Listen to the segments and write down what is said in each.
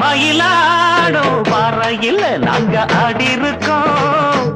மயிலாடோ பாறையில் நாங்க ஆடிருக்கோம்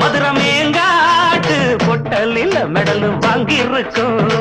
மதுரை மேங்காட்டு பொட்டலில் மெடலும் வாங்கியிருக்கோம்.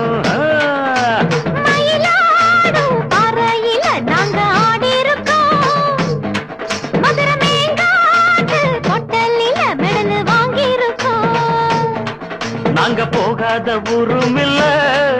நாங்க போகாத ஊரும் இல்ல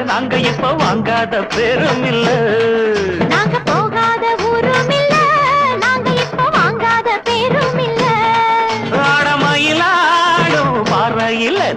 நாங்க இப்ப வாங்காத பேரும்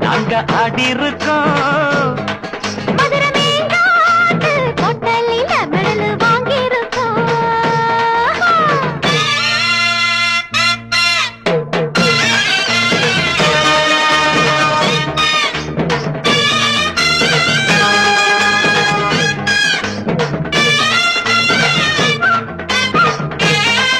நாங்க அடி இருக்கோம்.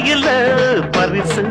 தலையில பரிசு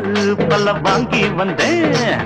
பல வாங்கி வந்தேன்.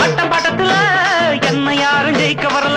ஆட்டம் பாட்டத்துல என்ன யாரும் ஜெயிக்க வரல.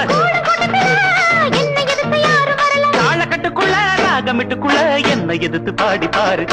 காலகட்டுக்குள்ள ராகமிட்டுக்குள்ள என்ன எதிர்த்து பாடி பாரு.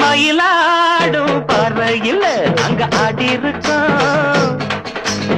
மயிலாடும் பறையில் அங்க ஆடி இருக்கோம்.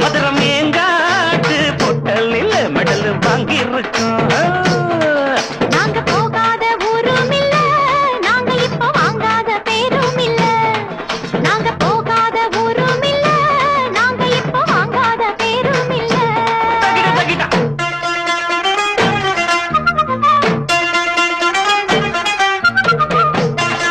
மதுரம் எங்க வாங்கியிருக்கோம்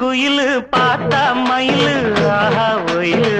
குயிலு பார்த்தா மயிலு ஆஹா ஒயிலு.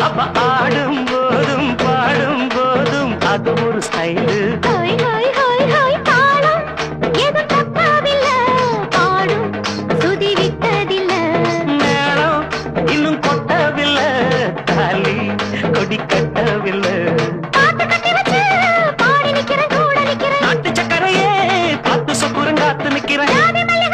அப்ப ஆடும் போதும் பாடும் போதும் அது ஒரு ஸ்டைலு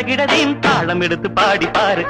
சகிடதையும் தாளம் எடுத்து பாடி பாரு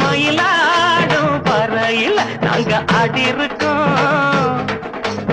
மயிலாடும் பறையில் நாங்க ஆடி இருக்கோம்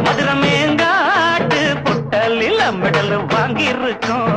மதுரமேங்காட்டு பொட்டலில் மெடல் வாங்கியிருக்கோம்.